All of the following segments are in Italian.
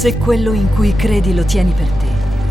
Se quello in cui credi lo tieni per te,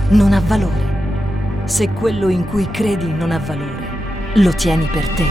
non ha valore. Se quello in cui credi non ha valore, lo tieni per te.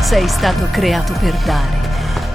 Sei stato creato per dare,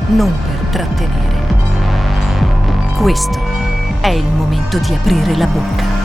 non per trattenere. Questo è il momento di aprire la bocca.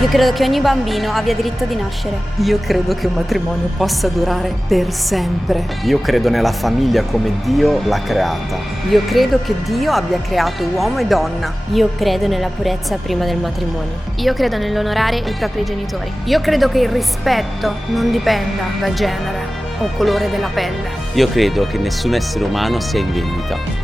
Io credo che ogni bambino abbia diritto di nascere. Io credo che un matrimonio possa durare per sempre. Io credo nella famiglia come Dio l'ha creata. Io credo che Dio abbia creato uomo e donna. Io credo nella purezza prima del matrimonio. Io credo nell'onorare i propri genitori. Io credo che il rispetto non dipenda da genere o colore della pelle. Io credo che nessun essere umano sia in vendita.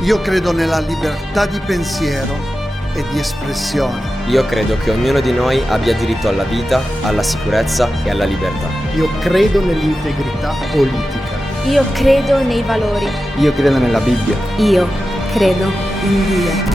Io credo nella libertà di pensiero e di espressione. Io credo che ognuno di noi abbia diritto alla vita, alla sicurezza e alla libertà. Io credo nell'integrità politica. Io credo nei valori. Io credo nella Bibbia. Io credo in Dio.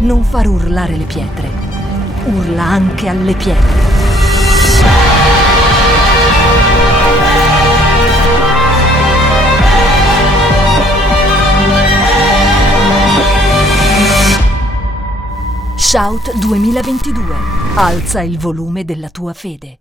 Non far urlare le pietre. Urla anche alle pietre. Shout 2022. Alza il volume della tua fede.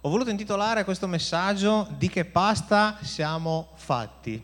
Ho voluto intitolare questo messaggio Di che pasta siamo fatti.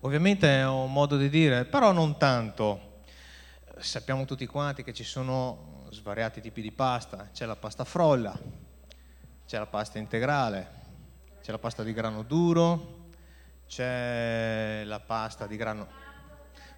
Ovviamente è un modo di dire, però non tanto. Sappiamo tutti quanti che ci sono svariati tipi di pasta. C'è la pasta frolla, c'è la pasta integrale, c'è la pasta di grano duro, c'è la pasta di grano,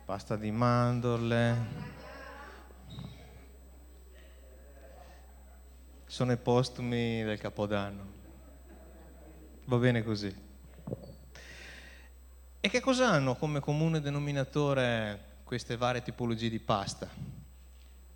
pasta di mandorle, sono i postumi del Capodanno. Va bene così. E che cosa hanno come comune denominatore queste varie tipologie di pasta?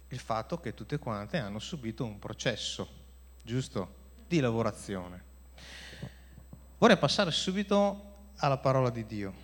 Il fatto che tutte quante hanno subito un processo, giusto, di lavorazione. Vorrei passare subito alla parola di Dio.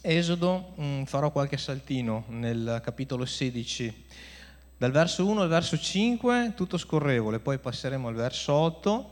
Esodo, mm, farò qualche saltino nel capitolo 16 dal verso 1 al verso 5 tutto scorrevole, poi passeremo al verso 8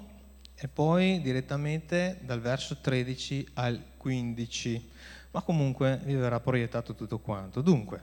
e poi direttamente dal verso 13 al 15, ma comunque vi verrà proiettato tutto quanto. Dunque,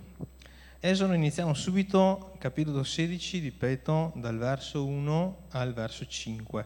Esodo iniziamo subito, capitolo 16, ripeto, dal verso 1 al verso 5.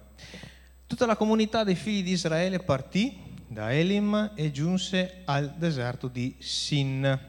Tutta la comunità dei figli di Israele partì da Elim e giunse al deserto di Sin,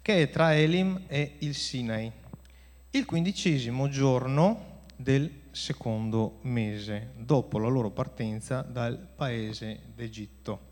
che è tra Elim e il Sinai il quindicesimo giorno del secondo mese, dopo la loro partenza dal paese d'Egitto.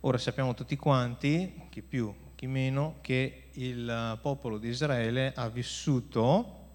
Ora sappiamo tutti quanti, chi più, chi meno, che il popolo di Israele ha vissuto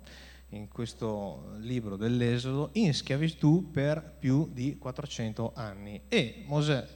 in questo libro dell'Esodo in schiavitù per più di 400 anni e Mosè,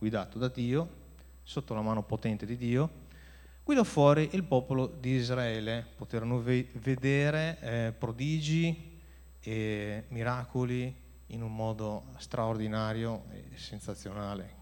guidato da Dio, sotto la mano potente di Dio, guidò fuori il popolo di Israele, poterono ve- vedere eh, prodigi e miracoli in un modo straordinario e sensazionale,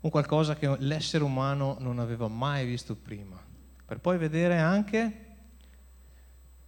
un qualcosa che l'essere umano non aveva mai visto prima, per poi vedere anche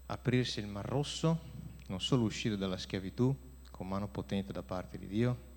aprirsi il Mar Rosso, non solo uscire dalla schiavitù con mano potente da parte di Dio,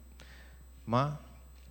ma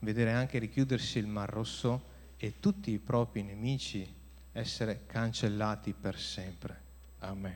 vedere anche richiudersi il Mar Rosso e tutti i propri nemici essere cancellati per sempre. Amen.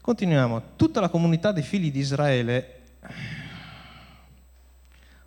Continuiamo. Tutta la comunità dei figli di Israele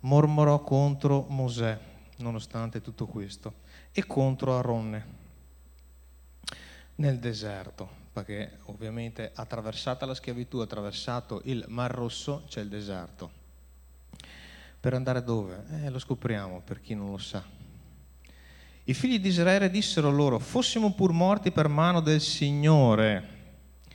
mormorò contro Mosè, nonostante tutto questo, e contro Aronne nel deserto, perché ovviamente attraversata la schiavitù, attraversato il Mar Rosso, c'è il deserto. Per andare dove? Eh, lo scopriamo per chi non lo sa. I figli di Israele dissero loro, fossimo pur morti per mano del Signore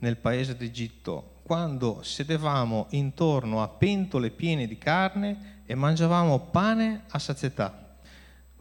nel paese d'Egitto, quando sedevamo intorno a pentole piene di carne e mangiavamo pane a sazietà.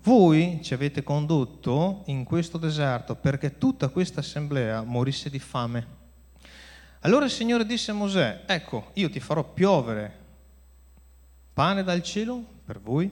Voi ci avete condotto in questo deserto perché tutta questa assemblea morisse di fame. Allora il Signore disse a Mosè, ecco, io ti farò piovere pane dal cielo per voi,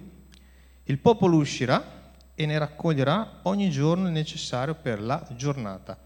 il popolo uscirà e ne raccoglierà ogni giorno il necessario per la giornata.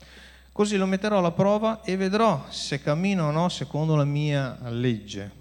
Così lo metterò alla prova e vedrò se cammino o no secondo la mia legge.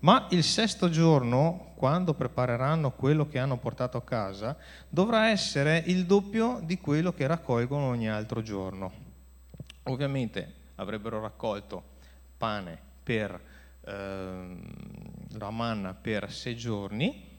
Ma il sesto giorno, quando prepareranno quello che hanno portato a casa, dovrà essere il doppio di quello che raccolgono ogni altro giorno. Ovviamente avrebbero raccolto pane per eh, la manna per sei giorni,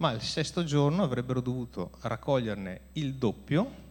ma il sesto giorno avrebbero dovuto raccoglierne il doppio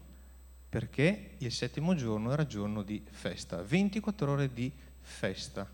perché il settimo giorno era giorno di festa, 24 ore di festa.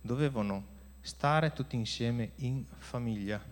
Dovevano stare tutti insieme in famiglia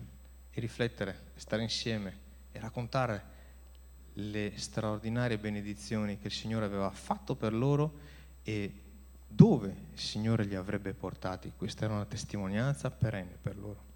e riflettere, stare insieme e raccontare le straordinarie benedizioni che il Signore aveva fatto per loro e dove il Signore li avrebbe portati. Questa era una testimonianza perenne per loro.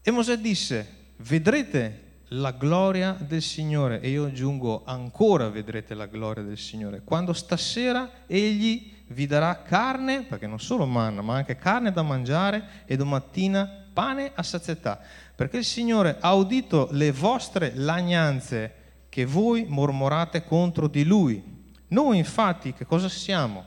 E Mosè disse, vedrete la gloria del Signore e io aggiungo ancora vedrete la gloria del Signore. Quando stasera egli vi darà carne, perché non solo manna, ma anche carne da mangiare e domattina pane a sazietà, perché il Signore ha udito le vostre lagnanze che voi mormorate contro di Lui. Noi infatti che cosa siamo?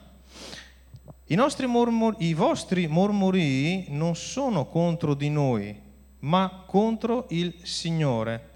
I, mormor- I vostri mormori non sono contro di noi, ma contro il Signore.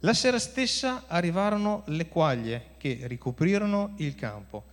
La sera stessa arrivarono le quaglie che ricoprirono il campo.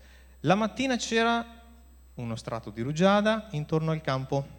La mattina c'era uno strato di rugiada intorno al campo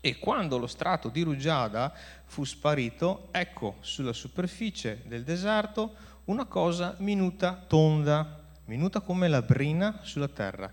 e quando lo strato di rugiada fu sparito, ecco sulla superficie del deserto una cosa minuta, tonda, minuta come la brina sulla terra.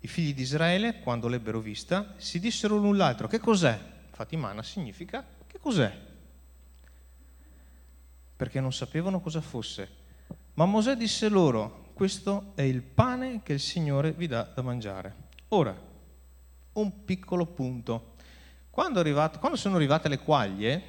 I figli di Israele, quando l'ebbero vista, si dissero l'un l'altro, che cos'è? Fatimana significa, cos'è? Perché non sapevano cosa fosse. Ma Mosè disse loro, questo è il pane che il Signore vi dà da mangiare. Ora, un piccolo punto. Quando, arrivato, quando sono arrivate le quaglie,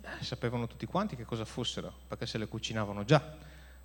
eh, sapevano tutti quanti che cosa fossero, perché se le cucinavano già.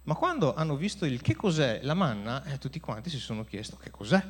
Ma quando hanno visto il che cos'è la manna, eh, tutti quanti si sono chiesto che cos'è.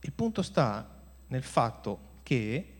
Il punto sta nel fatto che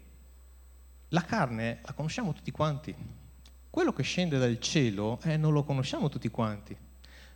la carne la conosciamo tutti quanti. Quello che scende dal cielo eh, non lo conosciamo tutti quanti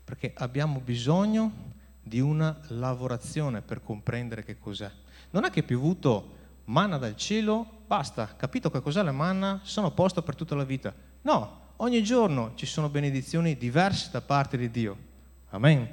perché abbiamo bisogno di una lavorazione per comprendere che cos'è. Non è che è piovuto manna dal cielo, basta, capito che cos'è la manna, sono a posto per tutta la vita. No, ogni giorno ci sono benedizioni diverse da parte di Dio. Amen.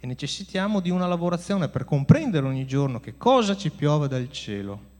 E necessitiamo di una lavorazione per comprendere ogni giorno che cosa ci piove dal cielo.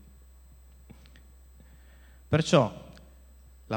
Perciò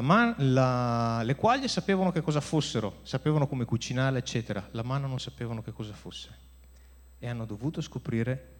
man- la- le quaglie sapevano che cosa fossero, sapevano come cucinarle, eccetera. La manna non sapevano che cosa fosse. E hanno dovuto scoprire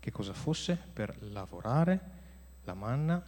che cosa fosse per lavorare la manna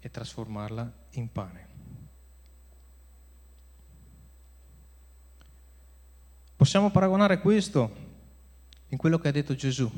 e trasformarla in pane. Possiamo paragonare questo in quello che ha detto Gesù.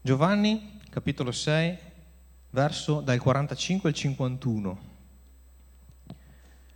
Giovanni, capitolo 6, verso dal 45 al 51.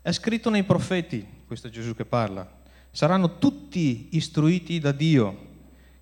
È scritto nei profeti, questo è Gesù che parla, saranno tutti istruiti da Dio.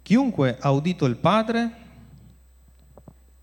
Chiunque ha udito il Padre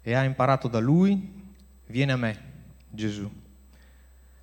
e ha imparato da Lui, viene a me, Gesù.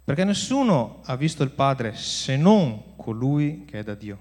Perché nessuno ha visto il Padre se non colui che è da Dio.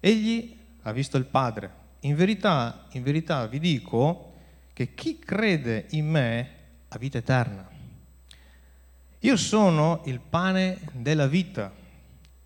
Egli ha visto il Padre. In verità, in verità vi dico che chi crede in me a vita eterna. Io sono il pane della vita.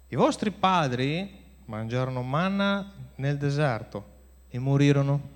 I vostri padri mangiarono manna nel deserto e morirono.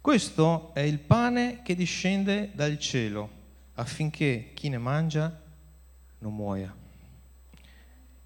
Questo è il pane che discende dal cielo affinché chi ne mangia non muoia.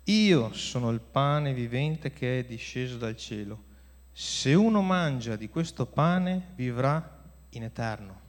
Io sono il pane vivente che è disceso dal cielo. Se uno mangia di questo pane vivrà in eterno.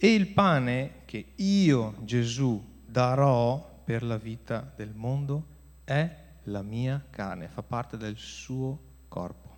E il pane che io, Gesù, darò per la vita del mondo è la mia carne, fa parte del suo corpo.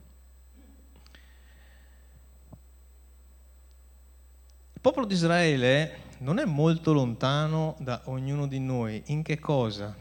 Il popolo di Israele non è molto lontano da ognuno di noi. In che cosa?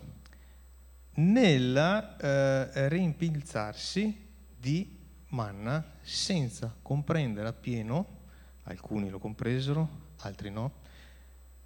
Nel eh, rimpilzarsi di manna senza comprendere appieno, alcuni lo compresero, altri no,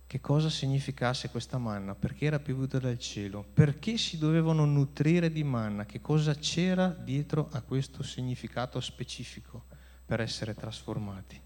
che cosa significasse questa manna, perché era piovuta dal cielo, perché si dovevano nutrire di manna, che cosa c'era dietro a questo significato specifico per essere trasformati.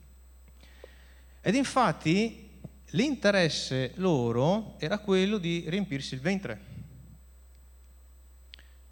Ed infatti l'interesse loro era quello di riempirsi il ventre.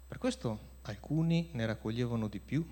Per questo alcuni ne raccoglievano di più,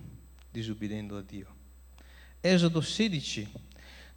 disubbidendo a Dio. Esodo 16,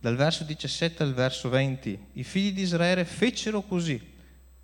dal verso 17 al verso 20, i figli di Israele fecero così,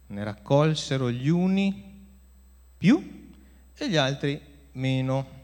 ne raccolsero gli uni più e gli altri meno.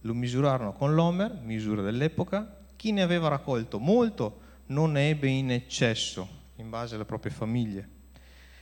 Lo misurarono con l'Omer, misura dell'epoca, chi ne aveva raccolto molto non ne ebbe in eccesso, in base alle proprie famiglie,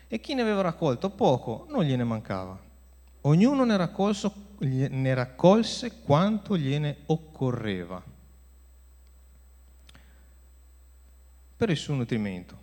e chi ne aveva raccolto poco non gliene mancava. Ognuno ne, raccolso, ne raccolse quanto gliene occorreva. Per il suo nutrimento.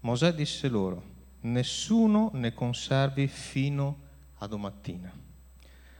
Mosè disse loro, nessuno ne conservi fino a domattina.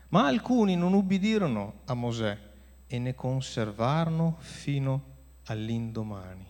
Ma alcuni non ubbidirono a Mosè e ne conservarono fino all'indomani.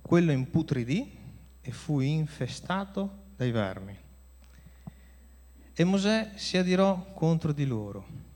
Quello imputridì e fu infestato dai vermi. E Mosè si adirò contro di loro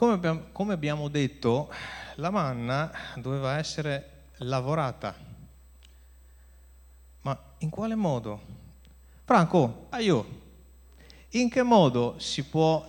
Come abbiamo, come abbiamo detto, la manna doveva essere lavorata. Ma in quale modo? Franco, io, in che modo si può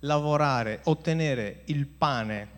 lavorare, ottenere il pane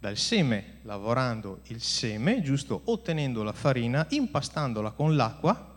dal seme, lavorando il seme, giusto? Ottenendo la farina, impastandola con l'acqua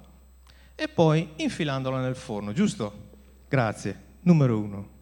e poi infilandola nel forno, giusto? Grazie. Numero uno.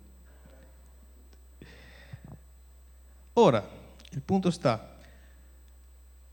Ora, il punto sta,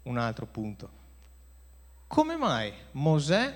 un altro punto. Come mai Mosè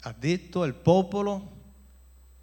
ha detto al popolo,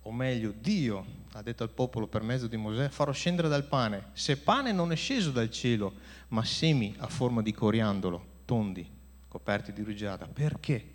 o meglio Dio ha detto al popolo per mezzo di Mosè, farò scendere dal pane. Se pane non è sceso dal cielo, ma semi a forma di coriandolo, tondi, coperti di rugiada. Perché?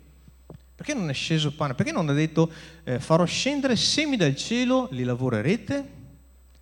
Perché non è sceso pane? Perché non ha detto eh, farò scendere semi dal cielo, li lavorerete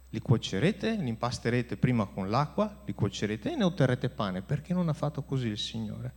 li cuocerete, li impasterete prima con l'acqua, li cuocerete e ne otterrete pane. Perché non ha fatto così il Signore?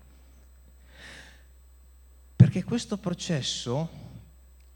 Perché questo processo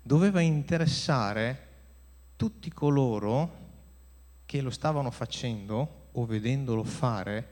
doveva interessare tutti coloro che lo stavano facendo o vedendolo fare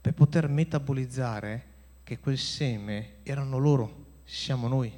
per poter metabolizzare che quel seme erano loro, siamo noi.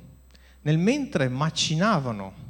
Nel mentre macinavano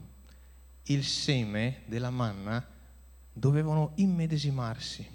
il seme della manna, dovevano immedesimarsi.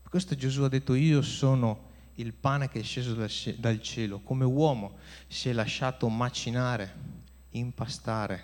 Per questo Gesù ha detto io sono il pane che è sceso dal cielo, come uomo si è lasciato macinare, impastare,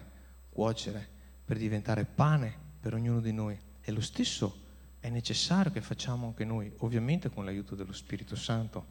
cuocere per diventare pane per ognuno di noi. E lo stesso è necessario che facciamo anche noi, ovviamente con l'aiuto dello Spirito Santo.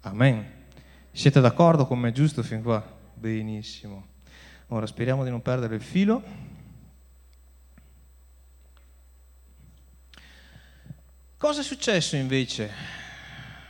Amen. Siete d'accordo con me giusto fin qua? Benissimo. Ora speriamo di non perdere il filo. Cosa è successo invece?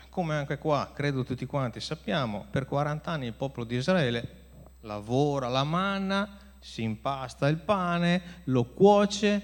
Come anche qua, credo tutti quanti sappiamo, per 40 anni il popolo di Israele lavora la manna, si impasta il pane, lo cuoce,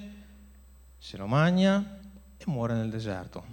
se lo mangia e muore nel deserto.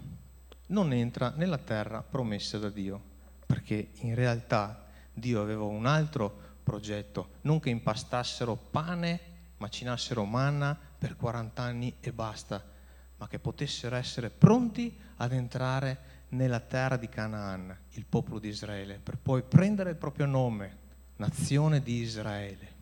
Non entra nella terra promessa da Dio, perché in realtà Dio aveva un altro progetto, non che impastassero pane, macinassero manna per 40 anni e basta ma che potessero essere pronti ad entrare nella terra di Canaan, il popolo di Israele, per poi prendere il proprio nome, nazione di Israele.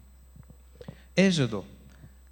Esodo,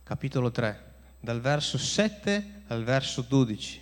capitolo 3, dal verso 7 al verso 12.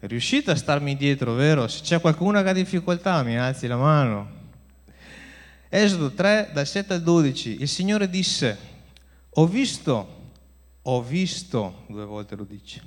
Riuscite a starmi dietro, vero? Se c'è qualcuno che ha difficoltà, mi alzi la mano. Esodo 3, dal 7 al 12. Il Signore disse, ho visto ho visto, due volte lo dice,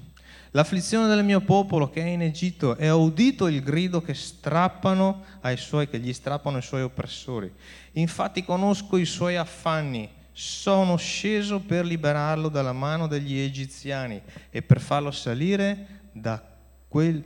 l'afflizione del mio popolo che è in Egitto e ho udito il grido che strappano ai suoi, che gli strappano i suoi oppressori. Infatti conosco i suoi affanni, sono sceso per liberarlo dalla mano degli egiziani e per farlo salire da quel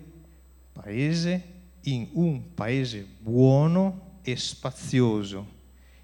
paese in un paese buono e spazioso,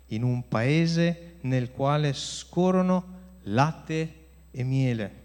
in un paese nel quale scorrono latte e e miele,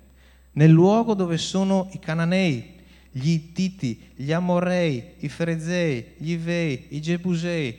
nel luogo dove sono i Cananei, gli Ittiti, gli Amorei, i Ferezei, gli Ivei, i Gebusei.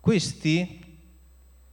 Questi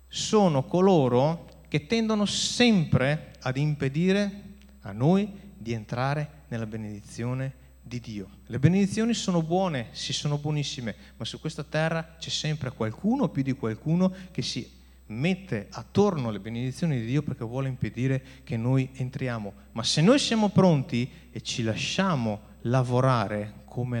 sono coloro che tendono sempre ad impedire a noi di entrare nella benedizione di Dio. Le benedizioni sono buone, sì sono buonissime, ma su questa terra c'è sempre qualcuno, più di qualcuno, che si mette attorno alle benedizioni di Dio perché vuole impedire che noi entriamo. Ma se noi siamo pronti e ci lasciamo lavorare come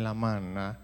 la manna,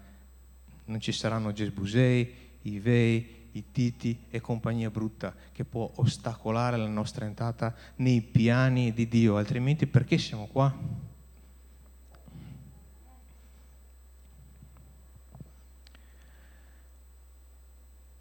non ci saranno Gesbusei, Ivei, i Titi e compagnia brutta che può ostacolare la nostra entrata nei piani di Dio, altrimenti perché siamo qua?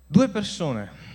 Due persone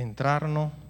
entrarono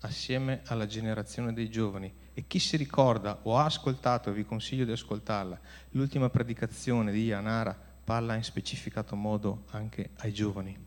assieme alla generazione dei giovani e chi si ricorda o ha ascoltato, vi consiglio di ascoltarla, l'ultima predicazione di Yanara parla in specificato modo anche ai giovani.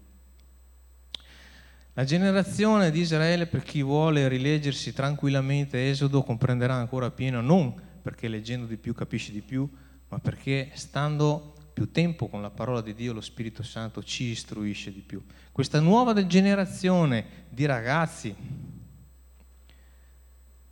La generazione di Israele, per chi vuole rileggersi tranquillamente Esodo, comprenderà ancora pieno, non perché leggendo di più capisci di più, ma perché stando più tempo con la parola di Dio, lo Spirito Santo ci istruisce di più. Questa nuova generazione di ragazzi,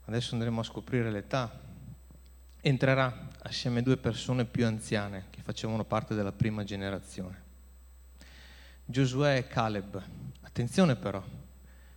adesso andremo a scoprire l'età, entrerà assieme a due persone più anziane che facevano parte della prima generazione. Giosuè e Caleb. Attenzione però,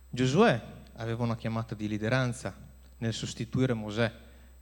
Giosuè aveva una chiamata di lideranza nel sostituire Mosè,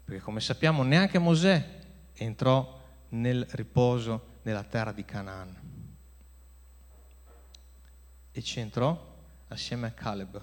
perché come sappiamo neanche Mosè entrò nel riposo nella terra di Canaan. E ci entrò assieme a Caleb,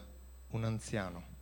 un anziano.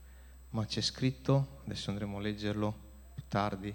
Ma c'è scritto, adesso andremo a leggerlo più tardi,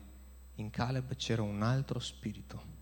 in Caleb c'era un altro spirito.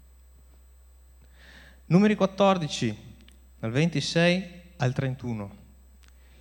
Numeri 14, dal 26 al 31.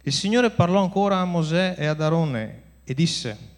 Il Signore parlò ancora a Mosè e ad Aarone e disse,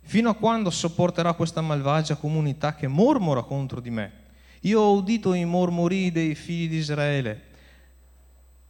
fino a quando sopporterà questa malvagia comunità che mormora contro di me? Io ho udito i mormori dei figli di Israele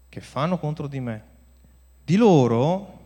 che fanno contro di me. Di loro,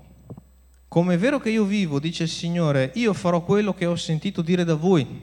come è vero che io vivo, dice il Signore, io farò quello che ho sentito dire da voi.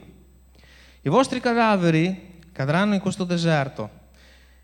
I vostri cadaveri cadranno in questo deserto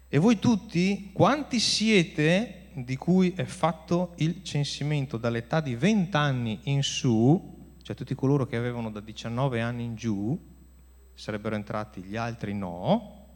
e voi tutti, quanti siete di cui è fatto il censimento dall'età di 20 anni in su, cioè tutti coloro che avevano da 19 anni in giù, sarebbero entrati, gli altri no,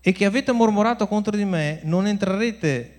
e che avete mormorato contro di me, non entrerete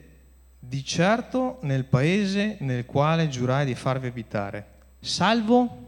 di certo nel paese nel quale giurai di farvi abitare, salvo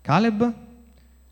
Caleb,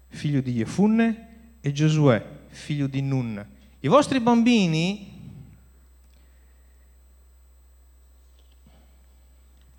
figlio di Jefunne, e Giosuè, figlio di Nun. I vostri bambini,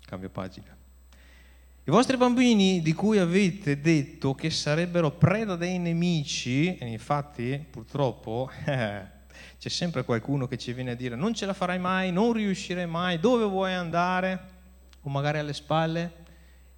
cambio pagina, i vostri bambini di cui avete detto che sarebbero preda dei nemici, e infatti purtroppo eh, c'è sempre qualcuno che ci viene a dire non ce la farai mai, non riuscirai mai, dove vuoi andare? O magari alle spalle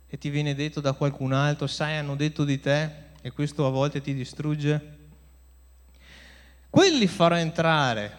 e ti viene detto da qualcun altro, sai, hanno detto di te e questo a volte ti distrugge. Quelli farò entrare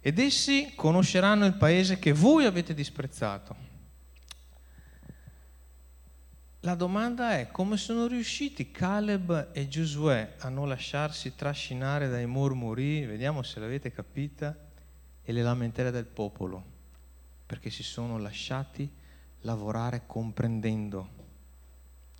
ed essi conosceranno il paese che voi avete disprezzato la domanda è come sono riusciti Caleb e Giosuè a non lasciarsi trascinare dai mormori, vediamo se l'avete capita, e le lamentele del popolo, perché si sono lasciati lavorare comprendendo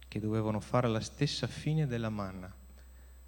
che dovevano fare la stessa fine della manna,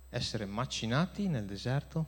essere macinati nel deserto,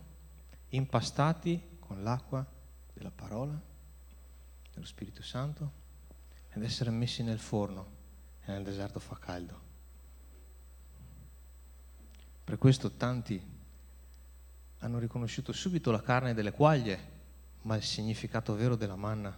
impastati con l'acqua della parola, dello Spirito Santo, ed essere messi nel forno e nel deserto fa caldo. Per questo tanti hanno riconosciuto subito la carne delle quaglie, ma il significato vero della manna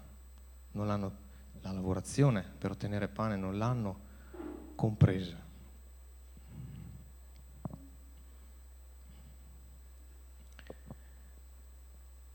non l'hanno, la lavorazione per ottenere pane non l'hanno compresa.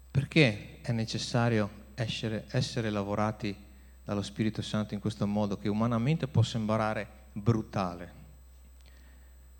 Perché è necessario essere, essere lavorati dallo Spirito Santo in questo modo che umanamente può sembrare brutale.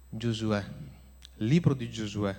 Giosuè, libro di Giosuè,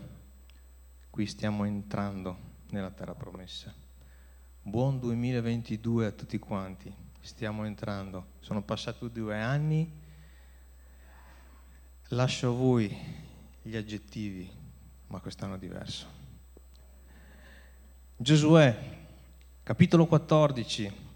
qui stiamo entrando nella terra promessa. Buon 2022 a tutti quanti, stiamo entrando, sono passati due anni, lascio a voi gli aggettivi, ma quest'anno è diverso. Giosuè, capitolo 14,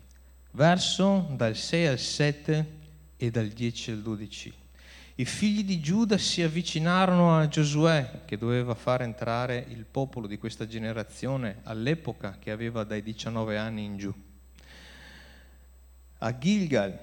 verso dal 6 al 7 e dal 10 al 12. I figli di Giuda si avvicinarono a Giosuè, che doveva far entrare il popolo di questa generazione all'epoca che aveva dai 19 anni in giù. A Gilgal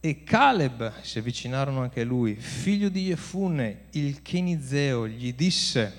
e Caleb si avvicinarono anche a lui, figlio di Jefune, il Kenizeo, gli disse,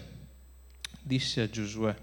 disse a Giosuè,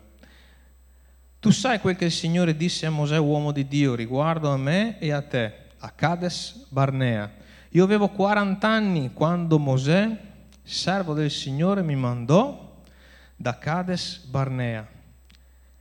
tu sai quel che il Signore disse a Mosè, uomo di Dio, riguardo a me e a te, a Cades Barnea. Io avevo 40 anni quando Mosè, servo del Signore, mi mandò da Cades Barnea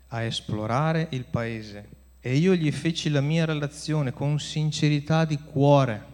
a esplorare il paese. E io gli feci la mia relazione con sincerità di cuore,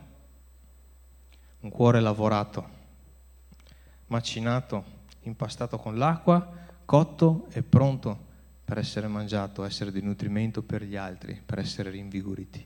un cuore lavorato, macinato, impastato con l'acqua, cotto e pronto per essere mangiato, essere di nutrimento per gli altri, per essere rinvigoriti.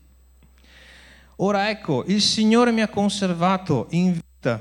Ora ecco, il Signore mi ha conservato in vita,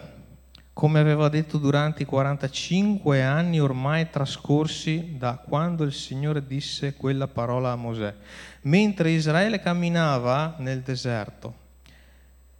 come aveva detto durante i 45 anni ormai trascorsi da quando il Signore disse quella parola a Mosè, mentre Israele camminava nel deserto.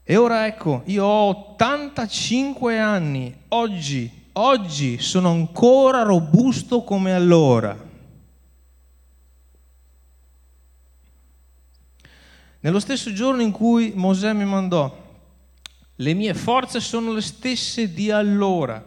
E ora ecco, io ho 85 anni, oggi, oggi sono ancora robusto come allora. Nello stesso giorno in cui Mosè mi mandò, le mie forze sono le stesse di allora,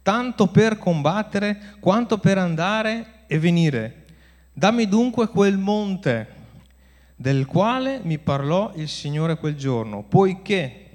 tanto per combattere quanto per andare e venire. Dammi dunque quel monte del quale mi parlò il Signore quel giorno, poiché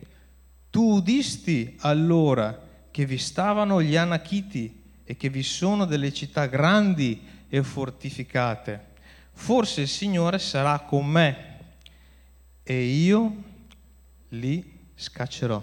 tu udisti allora che vi stavano gli Anachiti e che vi sono delle città grandi e fortificate. Forse il Signore sarà con me e io li scaccerò,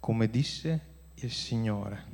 come disse il Signore.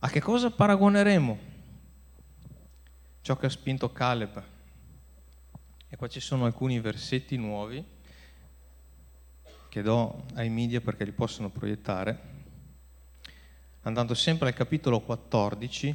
A che cosa paragoneremo ciò che ha spinto Caleb? E qua ci sono alcuni versetti nuovi che do ai media perché li possono proiettare, andando sempre al capitolo 14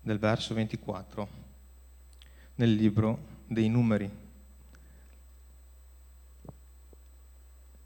del verso 24 nel libro dei numeri.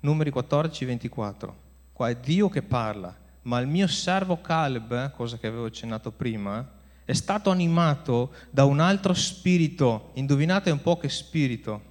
Numeri 14 24. Qua è Dio che parla, ma il mio servo Caleb, cosa che avevo accennato prima, è stato animato da un altro spirito, indovinate un po' che spirito,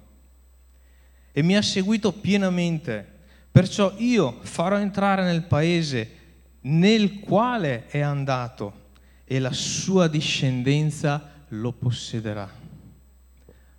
e mi ha seguito pienamente. Perciò io farò entrare nel paese nel quale è andato e la sua discendenza lo possederà.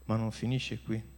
Ma non finisce qui.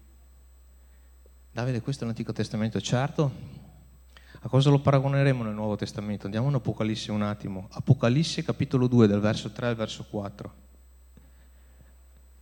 Davide, questo è l'Antico Testamento, certo. A cosa lo paragoneremo nel Nuovo Testamento? Andiamo in Apocalisse un attimo. Apocalisse capitolo 2, dal verso 3 al verso 4.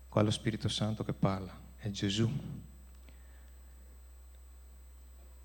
Qua è lo Spirito Santo che parla, è Gesù.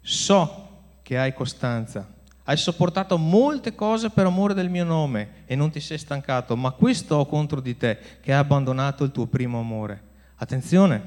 So che hai costanza, hai sopportato molte cose per amore del mio nome e non ti sei stancato, ma questo ho contro di te, che hai abbandonato il tuo primo amore. Attenzione,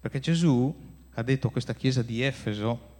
perché Gesù ha detto questa chiesa di Efeso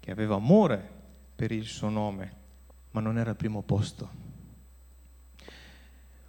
che aveva amore per il suo nome, ma non era al primo posto.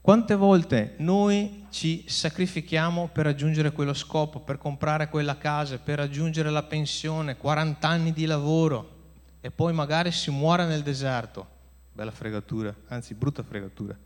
Quante volte noi ci sacrifichiamo per raggiungere quello scopo, per comprare quella casa, per raggiungere la pensione, 40 anni di lavoro e poi magari si muore nel deserto. Bella fregatura, anzi brutta fregatura.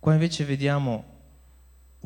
Qua invece vediamo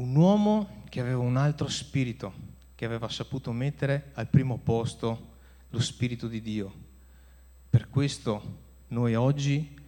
un uomo che aveva un altro spirito, che aveva saputo mettere al primo posto lo spirito di Dio. Per questo noi oggi,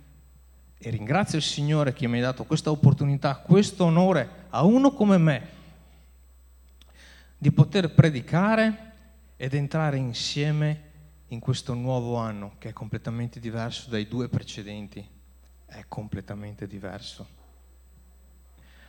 e ringrazio il Signore che mi ha dato questa opportunità, questo onore a uno come me, di poter predicare ed entrare insieme in questo nuovo anno che è completamente diverso dai due precedenti, è completamente diverso.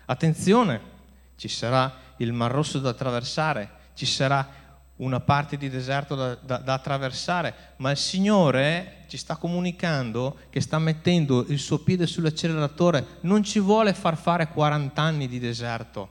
Attenzione, ci sarà il Mar Rosso da attraversare, ci sarà una parte di deserto da, da, da, attraversare, ma il Signore ci sta comunicando che sta mettendo il suo piede sull'acceleratore, non ci vuole far fare 40 anni di deserto,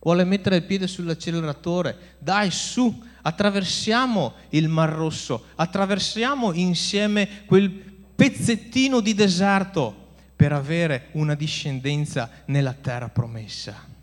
vuole mettere il piede sull'acceleratore, dai su, attraversiamo il Mar Rosso, attraversiamo insieme quel pezzettino di deserto per avere una discendenza nella terra promessa.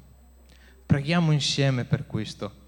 Preghiamo insieme per questo.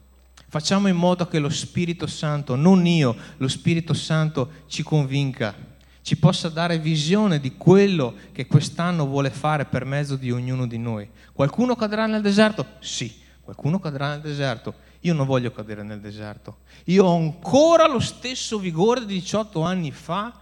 Facciamo in modo che lo Spirito Santo, non io, lo Spirito Santo ci convinca, ci possa dare visione di quello che quest'anno vuole fare per mezzo di ognuno di noi. Qualcuno cadrà nel deserto? Sì, qualcuno cadrà nel deserto. Io non voglio cadere nel deserto. Io ho ancora lo stesso vigore di 18 anni fa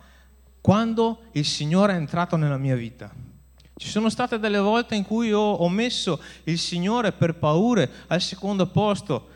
quando il Signore è entrato nella mia vita. Ci sono state delle volte in cui ho, messo il Signore per paure al secondo posto.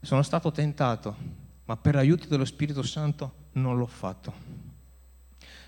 Sono stato tentato, ma per l'aiuto dello Spirito Santo non l'ho fatto.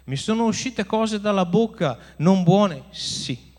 Mi sono uscite cose dalla bocca non buone? Sì.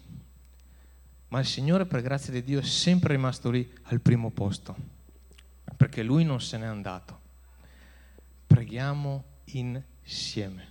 Ma il Signore, per grazia di Dio, è sempre rimasto lì al primo posto, perché Lui non se n'è andato. Preghiamo insieme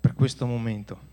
per questo momento.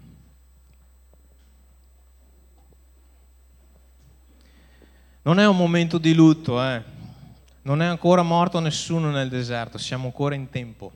Non è un momento di lutto, eh. non è ancora morto nessuno nel deserto, siamo ancora in tempo.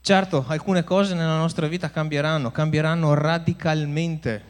Certo, alcune cose nella nostra vita cambieranno, cambieranno radicalmente.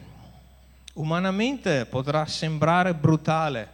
Umanamente potrà sembrare brutale,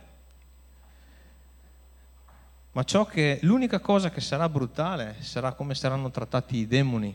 ma ciò che l'unica cosa che sarà brutale sarà come saranno trattati i demoni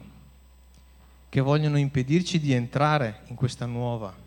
che vogliono impedirci di entrare in questa nuova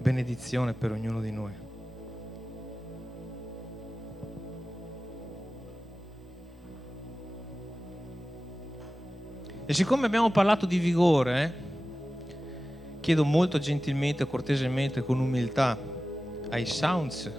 benedizione per ognuno di noi. E siccome abbiamo parlato di vigore, chiedo molto gentilmente, cortesemente, con umiltà ai sounds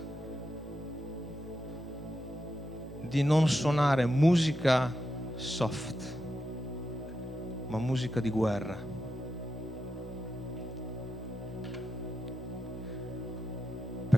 di non suonare musica soft, ma musica di guerra.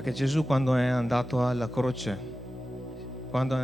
Perché Gesù quando è andato alla croce, quando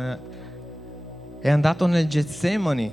è andato nel Getsemani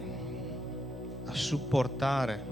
a supportare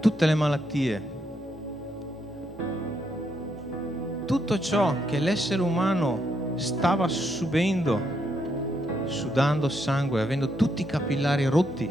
tutte le malattie, tutto ciò che l'essere umano stava subendo, sudando sangue, avendo tutti i capillari rotti,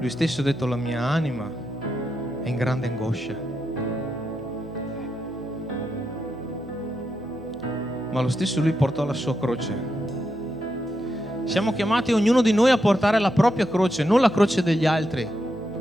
lui stesso ha detto la mia anima è in grande angoscia. Ma lo stesso lui portò la sua croce. Siamo chiamati ognuno di noi a portare la propria croce, non la croce degli altri.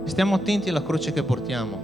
Stiamo attenti alla croce che portiamo.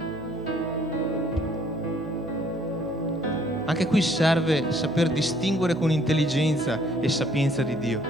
Anche qui serve saper distinguere con intelligenza e sapienza di Dio.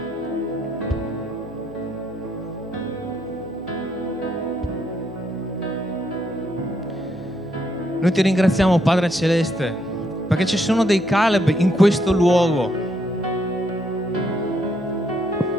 Noi ti ringraziamo Padre Celeste perché ci sono dei Caleb in questo luogo.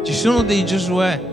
Ci sono dei Giosuè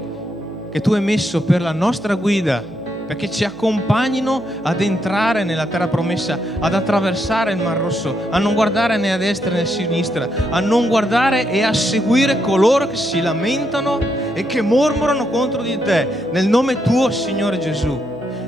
che tu hai messo per la nostra guida, perché ci accompagnino ad entrare nella terra promessa, ad attraversare il Mar Rosso, a non guardare né a destra né a sinistra, a non guardare e a seguire coloro che si lamentano e che mormorano contro di te, nel nome tuo, Signore Gesù.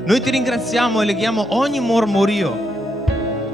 Noi ti ringraziamo e leghiamo ogni mormorio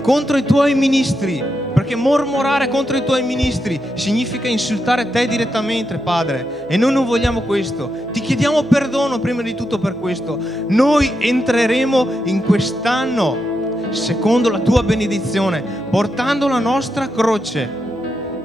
contro i tuoi ministri, perché mormorare contro i tuoi ministri significa insultare te direttamente, Padre, e noi non vogliamo questo. Ti chiediamo perdono prima di tutto per questo. Noi entreremo in quest'anno secondo la tua benedizione, portando la nostra croce,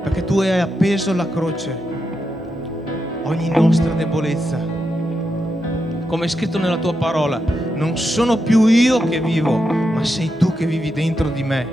perché tu hai appeso la croce, ogni nostra debolezza. Come è scritto nella tua parola, non sono più io che vivo, ma sei tu che vivi dentro di me.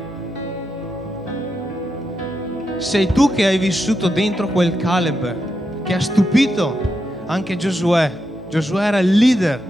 Sei tu che hai vissuto dentro quel Caleb, che ha stupito anche Giosuè. Giosuè era il leader,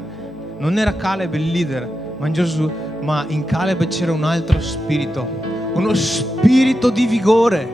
non era Caleb il leader, ma in, Giosuè, ma in Caleb c'era un altro spirito, uno spirito di vigore,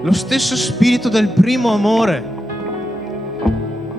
lo stesso spirito del primo amore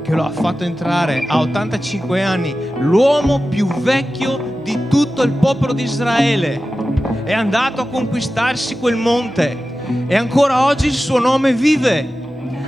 che lo ha fatto entrare a 85 anni, l'uomo più vecchio di tutto il popolo di Israele. È andato a conquistarsi quel monte e ancora oggi il suo nome vive.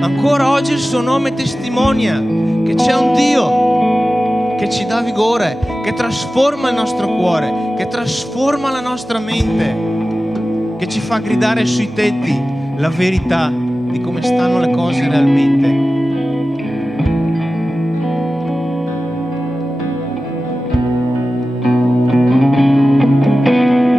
Ancora oggi il suo nome testimonia che c'è un Dio che ci dà vigore, che trasforma il nostro cuore, che trasforma la nostra mente, che ci fa gridare sui tetti la verità di come stanno le cose realmente.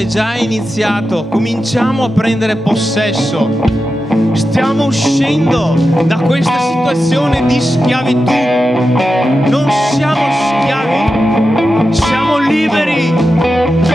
È già iniziato, cominciamo a prendere possesso. Stiamo uscendo da questa situazione di schiavitù. Non siamo schiavi, siamo liberi.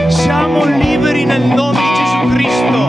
Siamo liberi nel nome di Gesù Cristo.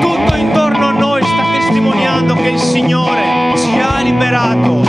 Tutto intorno a noi sta testimoniando che il Signore ci ha liberato.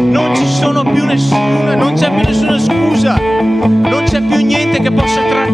Non ci sono più nessuna, non c'è più nessuna scusa.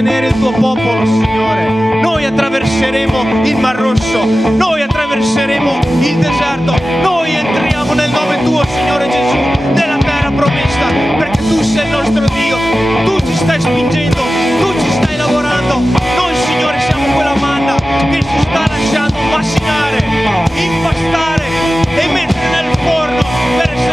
Possa trattenere il tuo popolo, Signore. Noi attraverseremo il Mar Rosso, noi attraverseremo il deserto, noi entriamo nel nome tuo, Signore Gesù, nella terra promessa, perché tu sei il nostro Dio, tu ci stai spingendo, tu ci stai lavorando. Noi,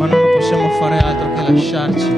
Ma noi non possiamo fare altro che lasciarci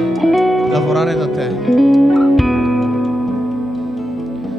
lavorare da te.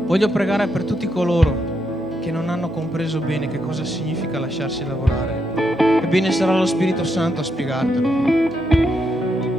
Voglio pregare per tutti coloro che non hanno compreso bene che cosa significa lasciarsi lavorare. Ebbene sarà lo Spirito Santo a spiegartelo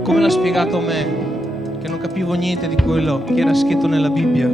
come l'ha spiegato a me, che non capivo niente di quello che era scritto nella Bibbia.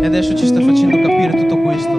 E adesso ci sta facendo capire tutto questo.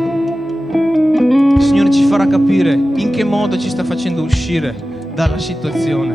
Il Signore ci farà capire in che modo ci sta facendo uscire dalla situazione.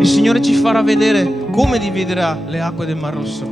Il Signore ci farà vedere come dividerà le acque del Mar Rosso.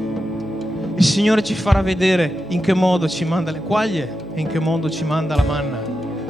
Il Signore ci farà vedere in che modo ci manda le quaglie e in che modo ci manda la manna.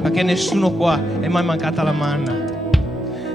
Perché nessuno qua è mai mancata la manna.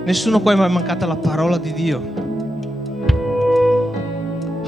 Nessuno qua è mai mancata la parola di Dio.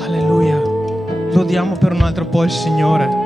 Alleluia. Lodiamo per un altro po' il Signore.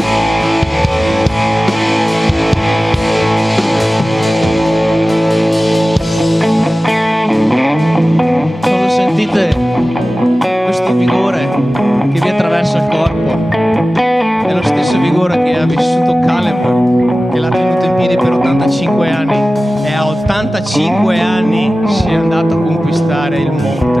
Conquistare il monte.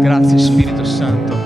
Grazie Spirito Santo,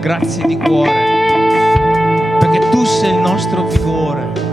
grazie di cuore, perché tu sei il nostro vigore.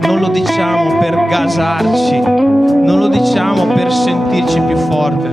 Non lo diciamo per gasarci, non lo diciamo per sentirci più forte,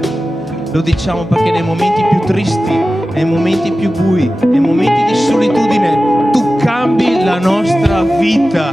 lo diciamo perché nei momenti più tristi nei momenti più bui, nei momenti di solitudine, tu cambi la nostra vita.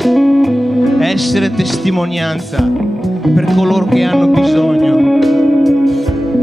Essere testimonianza per coloro che hanno bisogno.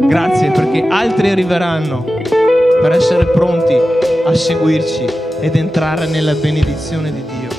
Grazie perché altri arriveranno per essere pronti a seguirci ed entrare nella benedizione di Dio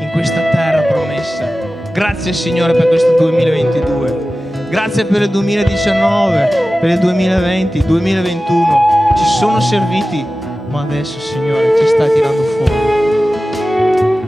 in questa terra promessa. Grazie Signore per questo 2022. Grazie per il 2019, per il 2020, 2021 ci sono serviti, ma adesso Signore ci stai tirando fuori.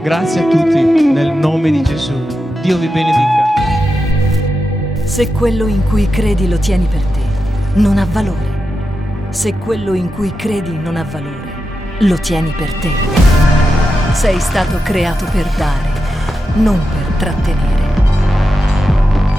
Grazie a tutti nel nome di Gesù. Dio vi benedica. Se quello in cui credi lo tieni per te, non ha valore. Se quello in cui credi non ha valore, lo tieni per te. Sei stato creato per dare, non per trattenere.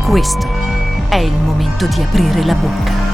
Questo è il momento di aprire la bocca.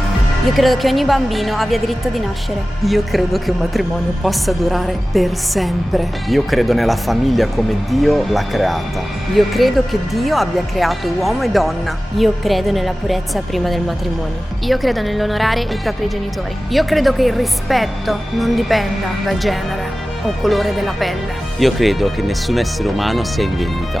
Io credo che ogni bambino abbia diritto di nascere. Io credo che un matrimonio possa durare per sempre. Io credo nella famiglia come Dio l'ha creata. Io credo che Dio abbia creato uomo e donna. Io credo nella purezza prima del matrimonio. Io credo nell'onorare i propri genitori. Io credo che il rispetto non dipenda da genere o colore della pelle. Io credo che nessun essere umano sia in vendita.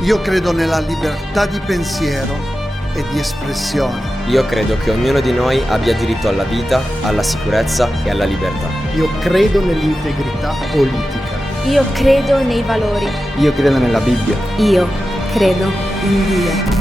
Io credo nella libertà di pensiero e di espressione. Io credo che ognuno di noi abbia diritto alla vita, alla sicurezza e alla libertà. Io credo nell'integrità politica. Io credo nei valori. Io credo nella Bibbia. Io credo in Dio.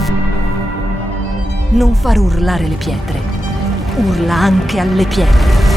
Non far urlare le pietre. Urla anche alle pietre.